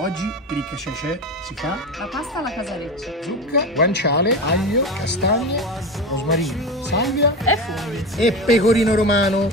Oggi ricca cecè si fa La pasta alla casareccia. zucca, guanciale, aglio, castagne, rosmarino, salvia E funghi. e pecorino romano.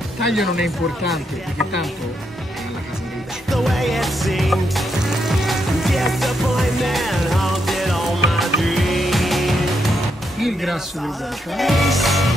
Il taglio non è importante perché tanto è alla casareccia. Il grasso del guanciale,